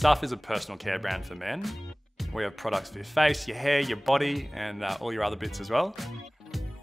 Stuff is a personal care brand for men. We have products for your face, your hair, your body, and uh, all your other bits as well.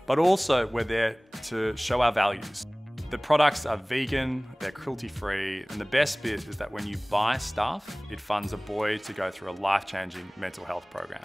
But also, we're there to show our values. The products are vegan, they're cruelty free, and the best bit is that when you buy stuff, it funds a boy to go through a life changing mental health program.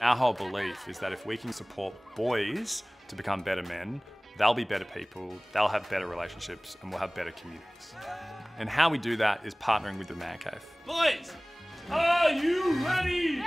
Our whole belief is that if we can support boys to become better men, they'll be better people, they'll have better relationships, and we'll have better communities. And how we do that is partnering with the Man Cave. Boys, are you ready?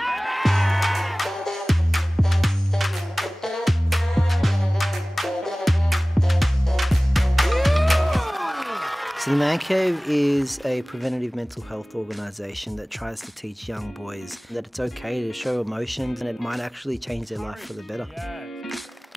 So, the Man Cave is a preventative mental health organisation that tries to teach young boys that it's okay to show emotions and it might actually change their life for the better.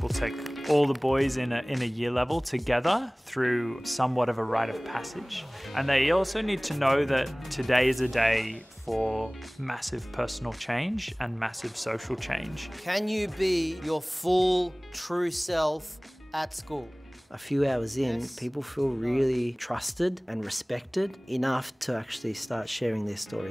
We'll take all the boys in a, in a year level together through somewhat of a rite of passage. And they also need to know that today is a day for massive personal change and massive social change. Can you be your full, true self at school? A few hours in, people feel really trusted and respected enough to actually start sharing their story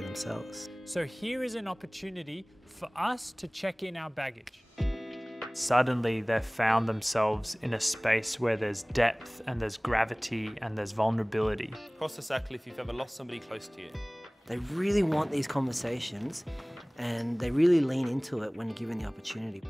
themselves. So here is an opportunity for us to check in our baggage. Suddenly, they've found themselves in a space where there's depth and there's gravity and there's vulnerability. Cross the circle if you've ever lost somebody close to you. They really want these conversations and they really lean into it when given the opportunity.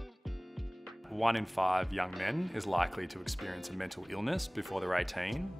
One in five young men is likely to experience a mental illness before they're 18.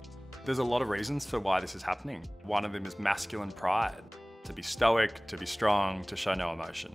There's a lot of reasons for why this is happening. One of them is masculine pride to be stoic, to be strong, to show no emotion.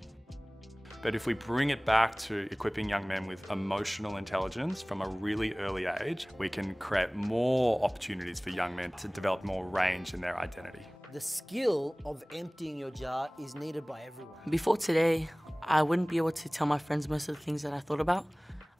But if we bring it back to equipping young men with emotional intelligence from a really early age, we can create more opportunities for young men to develop more range in their identity. The skill of emptying your jar is needed by everyone. Before today, I wouldn't be able to tell my friends most of the things that I thought about.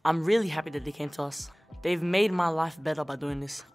I'm really happy that they came to us. They've made my life better by doing this.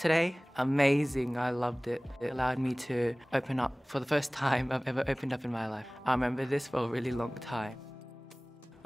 Today, amazing. I loved it. It allowed me to open up for the first time I've ever opened up in my life. I remember this for a really long time.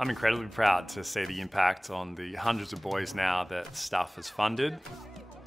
I'm incredibly proud to see the impact on the hundreds of boys now that Stuff has funded.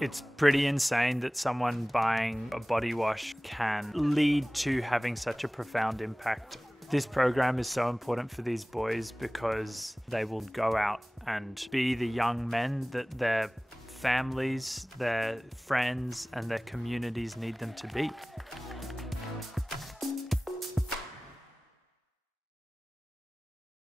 It's pretty insane that someone buying a body wash can lead to having such a profound impact. This program is so important for these boys because they will go out and be the young men that their families, their friends, and their communities need them to be.